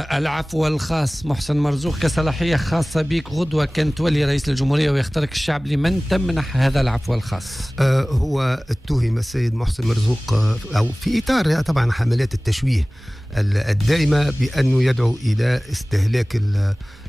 العفو الخاص محسن مرزوق كصلاحية خاصة بك غدوة كان تولي رئيس الجمهورية ويختارك الشعب لمن تمنح هذا العفو الخاص آه هو اتهم السيد محسن مرزوق آه، أو في إطار طبعا حملات التشويه الدائمة بأنه يدعو إلى استهلاك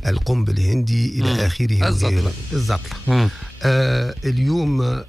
القنبل الهندي إلى آخره الزطلة. الزطلة. آه اليوم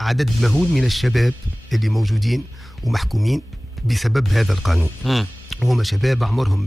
عدد مهول من الشباب اللي موجودين ومحكومين بسبب هذا القانون. مم. وهم شباب عمرهم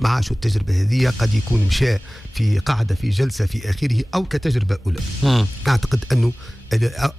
ما عاشوا التجربة هذه قد يكون مشى في قاعدة في جلسة في آخره أو كتجربة أولى مم. اعتقد انه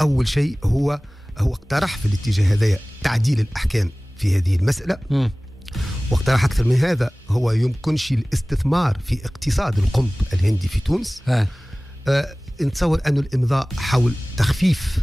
أول شيء هو هو اقترح في الاتجاه هذا تعديل الأحكام في هذه المسألة مم. واقترح أكثر من هذا هو يمكنش الاستثمار في اقتصاد القنب الهندي في تونس ها. آه نتصور أن الإمضاء حول تخفيف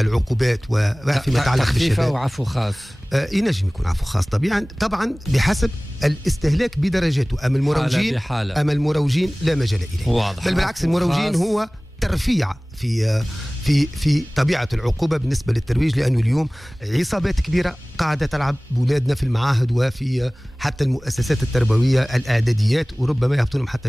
العقوبات وفيما يتعلق تخفيف أو عفو خاص آه ينجم يكون عفو خاص طبيعا طبعا بحسب الاستهلاك بدرجاته أما المروجين. أما المروجين لا مجال إليه واضح. بل بالعكس المروجين. هو ترفيع في في في طبيعة العقوبة بالنسبة للترويج لأنه اليوم عصابات كبيرة قاعدة تلعب بولادنا في المعاهد وفي حتى المؤسسات التربوية الإعداديات وربما يهبطونهم حتى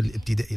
للابتدائي